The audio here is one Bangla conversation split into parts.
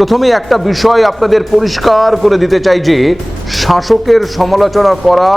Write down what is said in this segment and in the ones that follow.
প্রথমে একটা বিষয় আপনাদের পরিষ্কার করে দিতে চাই যে, শাসকের সমালোচনা করা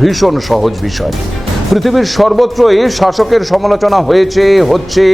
ভীষণ সহজ বিষয়। পৃথিবীর সর্বত্রই শাসকের সমালোচনা হয়েছে, হচ্ছে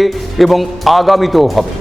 এবং আগামীতেও হবে।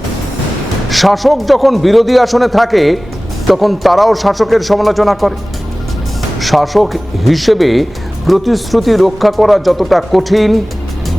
শাসক যখন বিরোধী আসনে থাকে, তখন তারাও শাসকের সমালোচনা করে। শাসক হিসেবে প্রতিশ্রুতি রক্ষা করা যতটা কঠিন,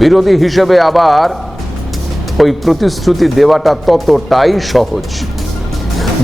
বিরোধী হিসেবে আবার ওই প্রতিশ্রুতি দেওয়াটা ততটাই সহজ।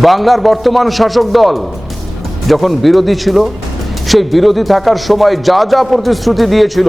বাংলার বর্তমান শাসক দল যখন বিরোধী ছিল, সেই বিরোধী থাকার সময় যা যা প্রতিশ্রুতি দিয়েছিল,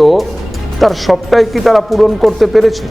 তার সবটাই কি তারা পূরণ করতে পেরেছে?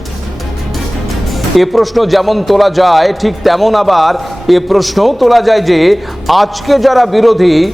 এ প্রশ্ন যেমন তোলা যায়, ঠিক তেমন আবার এ প্রশ্নও তোলা যায় যে, আজকে যারা বিরোধী,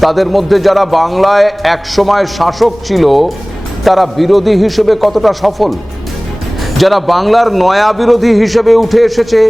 তাদের মধ্যে যারা বাংলায় একসময় শাসক ছিল, তারা বিরোধী হিসেবে কতটা সফল? যারা বাংলার নয়া বিরোধী হিসেবে উঠে এসেছে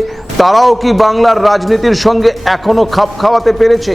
তারাও কি বাংলার রাজনীতির সঙ্গে এখনও খাপ খাওয়াতে পেরেছে?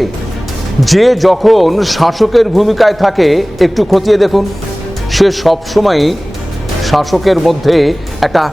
যে যখন শাসকের ভূমিকায় থাকে, একটু খতিয়ে দেখুন। সে সবসময়ই শাসকের মধ্যে একটা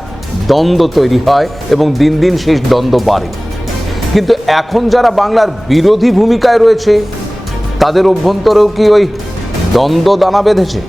দ্বন্দ্ব তৈরি হয় এবং দিন দিন সেই দ্বন্দ্ব বাড়ে। কিন্তু এখন যারা বাংলার বিরোধী ভূমিকায় রয়েছে, তাদের অভ্যন্তরেও কি ওই দ্বন্দ্ব দানা বেঁধেছে?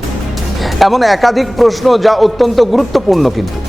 এমন একাধিক প্রশ্ন যা অত্যন্ত গুরুত্বপূর্ণ কিন্তু।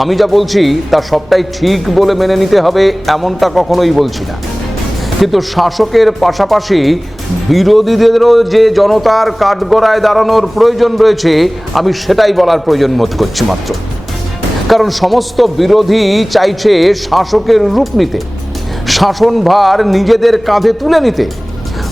আমি যা বলছি তা সবটাই ঠিক বলে মেনে নিতে হবে, এমনটা কখনোই বলছি না। কিন্তু শাসকের পাশাপাশি বিরোধীদেরও যে জনতার কাঠগড়ায় দাঁড়ানোর প্রয়োজন রয়েছে, আমি সেটাই বলার প্রয়োজন বোধ করছি মাত্র। কারণ সমস্ত বিরোধী চাইছে শাসকের রূপ নিতে, শাসনভার নিজেদের কাঁধে তুলে নিতে।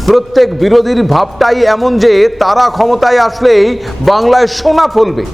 প্রত্যেক বিরোধীর ভাবটাই এমন যে তারা ক্ষমতায় আসলেই বাংলায় সোনা ফলবে।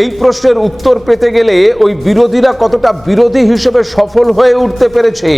এই প্রশ্নের উত্তর পেতে গেলে ওই বিরোধীরা কতটা বিরোধী হিসেবে সফল হয়ে উঠতে পেরেছে,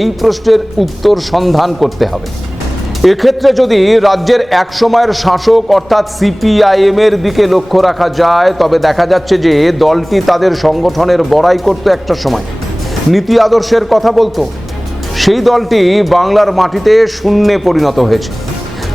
এই প্রশ্নের উত্তর সন্ধান করতে হবে। এক্ষেত্রে যদি রাজ্যের একসময়ের শাসক অর্থাৎ সিপিআইএম এর দিকে লক্ষ্য রাখা যায়, তবে দেখা যাচ্ছে যে দলটি তাদের সংগঠনের বড়াই করত একটা সময়। নীতি আদর্শের কথা বলতো, সেই দলটি বাংলার মাটিতে শূন্যে পরিণত হয়েছে,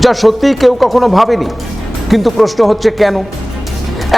যা সত্যিই কেউ কখনো ভাবেনি। কিন্তু প্রশ্ন হচ্ছে কেন?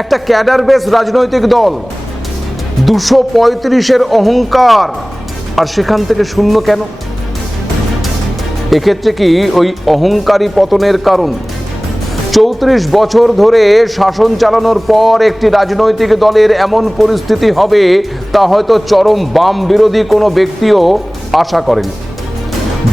একটা ক্যাডার বেস রাজনৈতিক দল, দুশো পঁয়ত্রিশের অহংকার, আর সেখান থেকে শূন্য কেন? এক্ষেত্রে কি ওই অহংকারী পতনের কারণ? চৌত্রিশ বছর ধরে শাসন চালানোর পর একটি রাজনৈতিক দলের এমন পরিস্থিতি হবে, তা হয়তো চরম বাম বিরোধী কোনো ব্যক্তিও আশা করেন।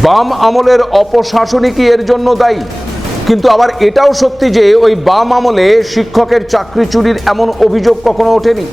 বাম আমলের অপশাসনই কি এর জন্য দায়ী? কিন্তু আবার এটাও সত্যি যে ওই বাম আমলে শিক্ষকের চাকরি চুরির এমন অভিযোগ কখনো ওঠেনি?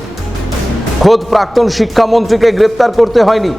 খোদ প্রাক্তন শিক্ষামন্ত্রীকে গ্রেপ্তার করতে হয়নি।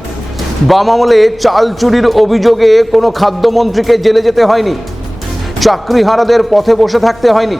বাম আমলে চাল চুরির অভিযোগে কোনো খাদ্যমন্ত্রীকে জেলে যেতে হয়নি। চাকরিহারাদের পথে বসে থাকতে হয়নি।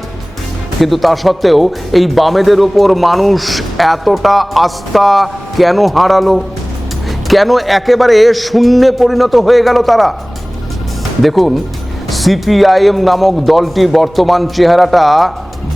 কিন্তু তা সত্ত্বেও এই বামেদের ওপর মানুষ এতটা আস্থা কেন হারালো? কেন একেবারে শূন্যে পরিণত হয়ে গেল তারা? দেখুন সিপিআইএম নামক দলটি বর্তমান চেহারাটা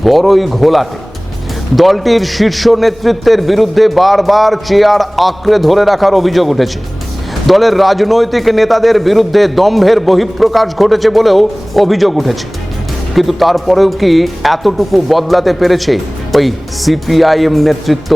বড়ই ঘোলাটে। দলটির শীর্ষ নেতৃত্বের বিরুদ্ধে বারবার চেয়ার আঁকড়ে ধরে রাখার অভিযোগ উঠেছে। দলের রাজনৈতিক নেতাদের বিরুদ্ধে দম্ভের বহিঃপ্রকাশ ঘটেছে বলেও অভিযোগ উঠেছে। কিন্তু তারপরেও কি এতটুকু বদলাতে পেরেছে ওই সিপিআইএম নেতৃত্ব?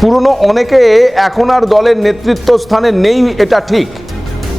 পুরনো অনেকে এখন আর দলের নেতৃত্ব স্থানে নেই এটা ঠিক।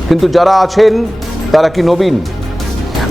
কিন্তু যারা আছেন তারা কি নবীন?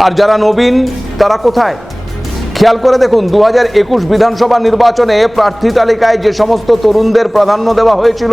আর যারা নবীন, তারা কোথায়? খেয়াল করে দেখুন দু হাজার একুশ বিধানসভা নির্বাচনে প্রার্থী তালিকায় যে সমস্ত তরুণদের প্রাধান্য দেওয়া হয়েছিল,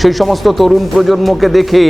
সেই সমস্ত তরুণ প্রজন্মকে দেখে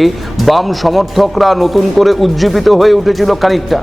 বাম সমর্থকরা নতুন করে উজ্জীবিত হয়ে উঠেছিল খানিকটা।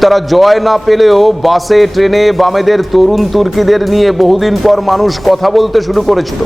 তারা জয় না পেলেও বাসে, ট্রেনে বামেদের তরুণ তুর্কিদের নিয়ে বহুদিন পর মানুষ কথা বলতে শুরু করেছিল।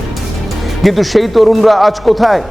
কিন্তু সেই তরুণরা আজ কোথায়?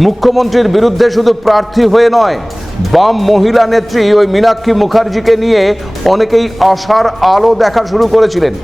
মুখ্যমন্ত্রীর বিরুদ্ধে শুধু প্রার্থী হয়ে নয় বাম মহিলা নেত্রী ওই মীনাক্ষী মুখার্জিকে নিয়ে অনেকেই আশার আলো দেখা শুরু করেছিলেন।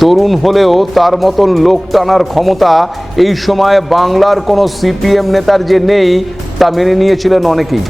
তরুণ হলেও তার মতন লোক টানার ক্ষমতা এই সময় বাংলার কোনো সিপিএম নেতার যে নেই তা মেনে নিয়েছিলেন অনেকেই।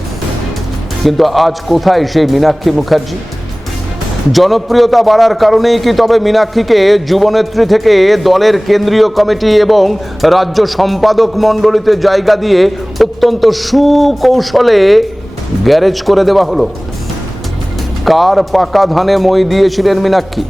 কিন্তু আজ কোথায় সেই মীনাক্ষী মুখার্জি? জনপ্রিয়তা বাড়ার কারণেই কি তবে মীনাক্ষীকে যুবনেত্রী থেকে দলের কেন্দ্রীয় কমিটি এবং রাজ্য সম্পাদক মণ্ডলীতে জায়গা দিয়ে অত্যন্ত সুকৌশলে গ্যারেজ করে দেওয়া হলো। কার পাকা ধানে মই দিয়েছিলেন মীনাক্ষী?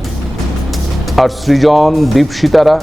আর সৃজন দীপসিতারা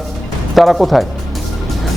তারা কোথায়?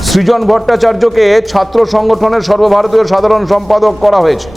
সৃজন ভট্টাচার্যকে ছাত্র সংগঠনের সর্বভারতীয় সাধারণ সম্পাদক করা হয়েছে।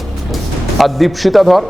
আর দীপশিতা ধর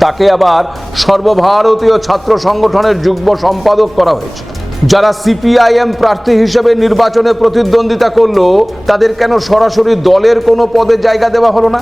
তাকে আবার সর্বভারতীয় ছাত্র সংগঠনের যুগ্ম সম্পাদক করা হয়েছে। যারা সিপিআইএম প্রার্থী হিসেবে নির্বাচনে প্রতিদ্বন্দ্বিতা করল, তাদের কেন সরাসরি দলের কোনো পদে জায়গা দেওয়া হলো না?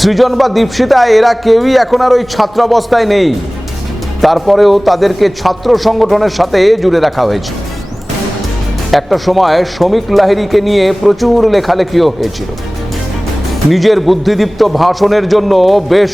সৃজন বা দীপশিতা, এরা কেউই এখন আর ওই ছাত্রাবস্থায় নেই। তারপরেও তাদেরকে ছাত্র সংগঠনের সাথে জুড়ে রাখা হয়েছে। একটা সময় শ্রমিক লাহিড়িকে নিয়ে প্রচুর লেখালেখিও হয়েছিল। নিজের বুদ্ধিদীপ্ত ভাষণের জন্য বেশ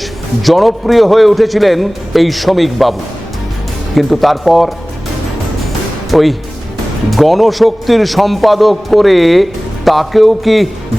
জনপ্রিয় হয়ে উঠেছিলেন এই শ্রমিক বাবু। কিন্তু তারপর ওই গণশক্তির সম্পাদক করে তাকেও কি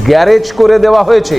গ্যারেজ করে দেওয়া হয়েছে?